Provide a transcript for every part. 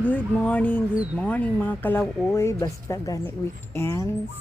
Good morning, good morning mga kalawoy. Basta gani weekends.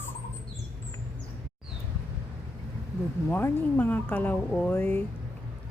Good morning mga kalawoy.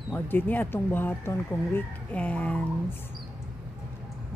Mo jud ni atong buhaton kung weekends.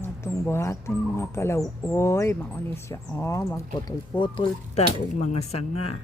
Atong buhaton mga kalawoy, mao ni siya oh, magputol-putol ta og mga sanga.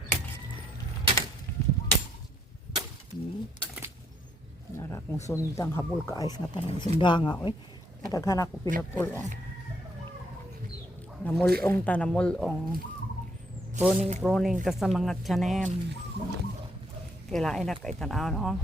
Hmm. Nara kong sundang habol ka ayos nga tanan sundanga oy. Kadaghan ako pinutol oh. Namulong ta namulong. Pruning pruning ta sa mga tanem. Kailain na kay tan-aw no.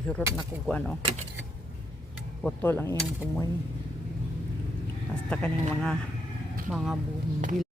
Surot na kung ano. Putol ang iyang tumoy. Basta kaning mga mga bumbil.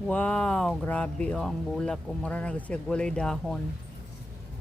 Wow, grabe oh ang bulak. Umura na siya gulay dahon.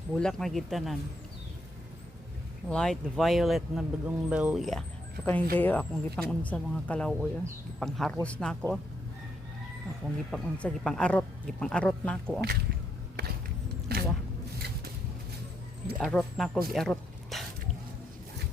Bulak na gitanan. Light violet na bagong belya. So kaning dayo akong gipang unsa mga kalawoy. oh. Gipang haros na ako. oh. Akong gipang unsa gipang arot, gipang arot na ako. oh. Awa. Giarot na ako, giarot.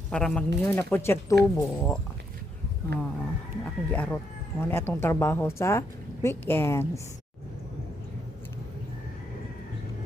Para magniyo na po siya tubo. Ah, akong giarot. Mo ni atong trabaho sa weekends.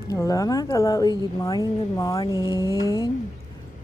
Hello mga kalawi, good morning, good morning.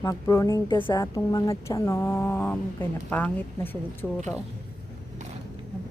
Mag-pruning ka sa atong mga tiyanom. Kaya napangit na siya itsura. oh.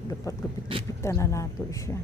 Dapat gupit-gupitan na nato siya.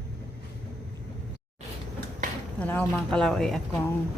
Tanaw mga kalawi, akong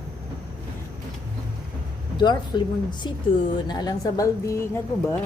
dwarf limoncito na alang sa baldi nga guba.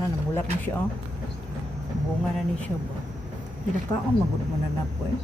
Ah, namulak na siya oh. Bunga na ni siya ba? Hindi ka oh, magod mo na na po eh.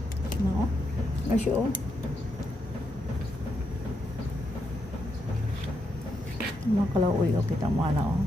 No? Na siya oh. Mga kalauoy, o kita mo na, oh.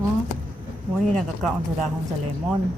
Oh, muni nagkakaon sa dahon sa lemon.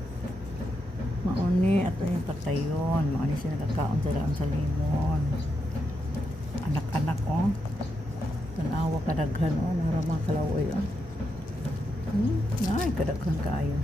Mauni, ato yung patayon. Mauni siya nagkakaon sa dahon sa lemon. Anak-anak, oh. Tanawa kadaghan, oh. Nara mga kalauoy, oh. Hmm, ay, kadaghan kaayo.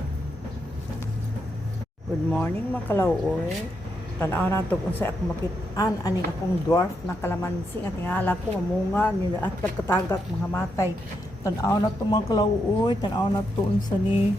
Good morning, mga kalauoy. Tanaw na ito kung sa ako makitaan aning akong dwarf na kalamansi nga tingala ko mamunga nila at nagkatagak mga matay. Tanaw na ito mga kalauoy, tanaw na ito unsa ni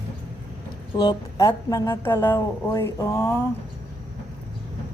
Look at mga kalauoy, oh.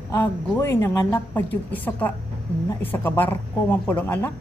Agoy, nanganak pa jud isa ka na isa ka barko man po ang anak.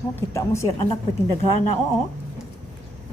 Oh, kita mo siyang anak piting daghana, oo.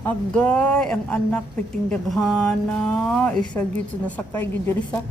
Agay, ang anak piting daghana, isa gid sa nasakay gid diri sa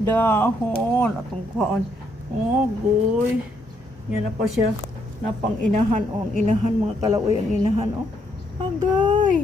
dahon atong kuhaon. Oh, goy. Yan na pa siya napang inahan oh, inahan mga kalaoy ang inahan oh. Agay.